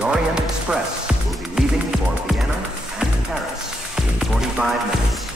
The Orient Express will be leaving for Vienna and Paris in 45 minutes.